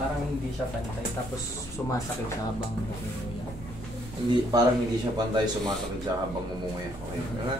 Parang hindi siya pantay. Tapos sumasakit siya habang umuya. Hindi, parang hindi siya pantay sumasakit siya habang mumuya. Okay, Mhm. nga.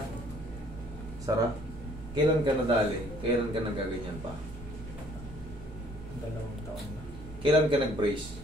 Sara, kailan ka nadali? Kailan ka nagaganyan pa? Dalawang taon na. Kailan ka nag-brace?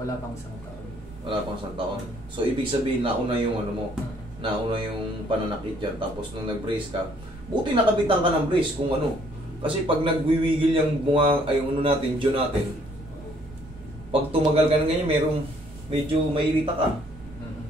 Wala pang isang taon. Wala pang isang taon. So, ibig sabihin, nauna yung ano mo, Mm. nauna yung pananakit dyan. Tapos, nung nag-brace ka, buti nakabitan ka ng brace kung ano. Kasi pag nagwiwigil yung bunga, ay yung ano natin, jaw natin, pag tumagal ka ng ganyan, merong medyo mairita ka. Mm.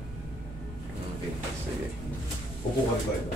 Okay, sige. Upo ka ba ito?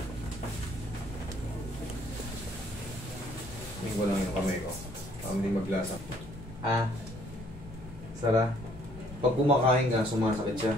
Tingin ko lang yung kamay ko. Para hindi maglasa. Ah. Sara. Pag kumakain ka, sumasakit siya.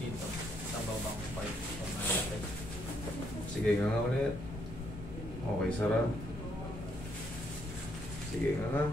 Dito. Sa babang part. Sige nga nga ulit. Okay, Sara. Sige nga nga.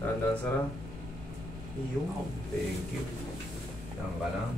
Dahan-dahan, Sara. Iyo. Thank you. Yan ka lang.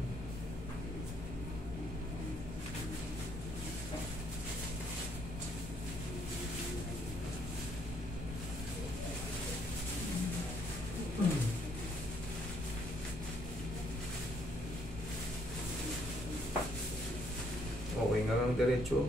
Okay nga lang diretso.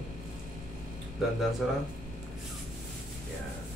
Dandan sara. Yan.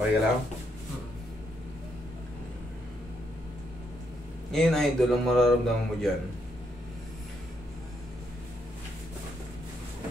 Okay ka lang? Mm. Ngayon, idol, ang mararamdaman mo dyan.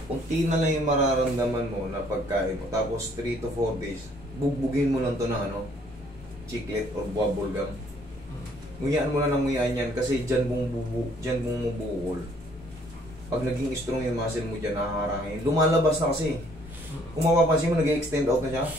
Kunti na lang yung mararamdaman mo na pagkain mo. Tapos 3 to 4 days, bugbugin mo lang to ng ano, chiclet or bubble gum. Mm. Nguyaan mo lang ng nguyaan yan kasi dyan bumubu, dyan bumubukol. Pag naging strong yung muscle mo dyan, nakaharangin. Lumalabas na kasi. Mm. Kung mapapansin mo, nag-extend out na siya.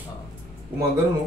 Gumagano, no?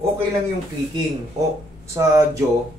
Okay lang yung clicking. O, sa jaw,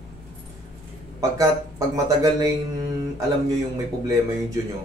pagkat, pag matagal na yung, alam nyo yung may problema yung jaw nyo,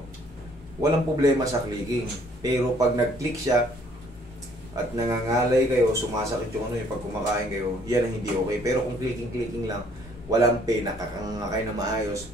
walang problema sa clicking. Pero pag nag-click siya, at nangangalay kayo, sumasakit yung ano yung pag kumakain kayo, yan ang hindi okay. Pero kung clicking-clicking lang, walang pain, nakakanga kayo na maayos.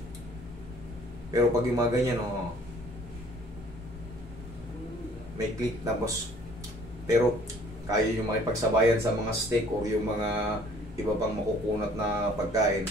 Pero pag yung mga ganyan, oh, may click tapos pero kaya yung makipagsabayan sa mga steak o yung mga iba pang makukunat na pagkain,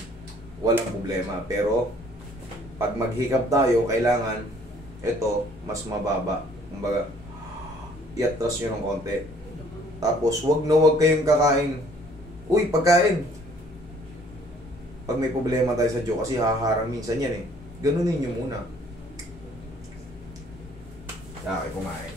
walang problema. Pero pag maghikap tayo, kailangan ito mas mababa. Kumbaga, iatras nyo ng konti. Tapos, wag na wag kayong kakain. Uy, pagkain! Pag may problema tayo sa Diyo, kasi haharang minsan yan eh. Ganunin nyo muna. Okay, kumain.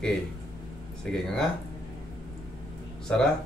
Okay. Sige nga nga. Sara?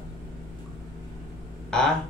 Ah?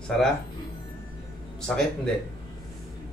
Sara? Sakit? Hindi.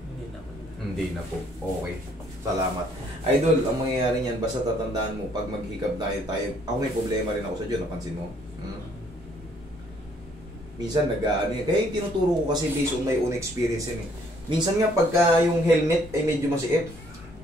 Hindi naman. Hindi na po. Okay. Salamat. Idol, ang mangyayari niyan, basta tatandaan mo, pag maghikap tayo, tayo, ako may problema rin ako sa Diyo, napansin mo? Hmm? Minsan nag-ano yan. Kaya yung tinuturo ko kasi based on my own experience yan eh. Minsan nga pagka yung helmet ay medyo masiip,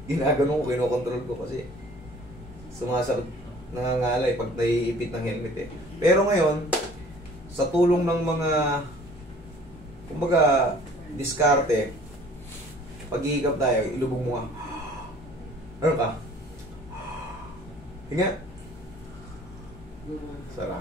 ginagano ko, kinokontrol ko kasi sumasakit, nangangalay pag naiipit ng helmet eh. Pero ngayon, sa tulong ng mga, kumbaga, diskarte, pag-iikap tayo, ilubog mo nga. Ano ka? Hinga. Sara.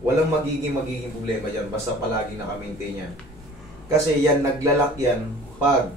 Walang magiging magiging problema dyan, basta palagi naka-maintain yan. Kasi yan, naglalak yan pag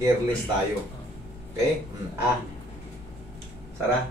careless tayo. Okay? Mm. Ah. Sara.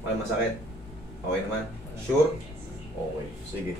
May masakit. Okay naman? Sure? Okay. Sige.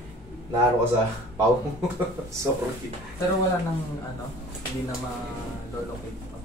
Naano ka sa pau? Sorry. Pero wala nang ano, hindi na ma-lolocate pa.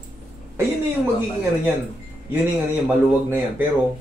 Ayun na yung magiging ano yan. Yun yung ano yan, maluwag na yan. Pero,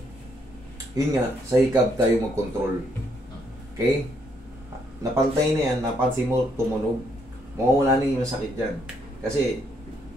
yun nga, sa hikab tayo mag-control. Okay? Napantay na yan, napansin mo, tumunog. Mawawala na yung sakit yan. Kasi,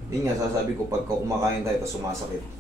yun nga, sasabi ko, pagka kumakain tayo, tapos sumasakit.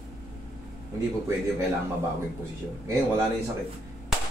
Hindi po pwede yung kailangan mabago yung posisyon. Ngayon, wala na yung sakit.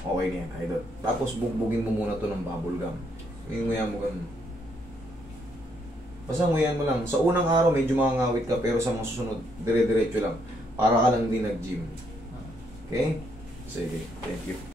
Okay na yan, idol. Tapos, bugbugin mo muna to ng bubble gum. Yung nguya mo ganun. Basta nguyan mo lang. Sa unang araw, medyo makangawit ka, pero sa mga susunod, dire-diretso lang. Para ka lang din nag-gym. Okay? Sige, thank you.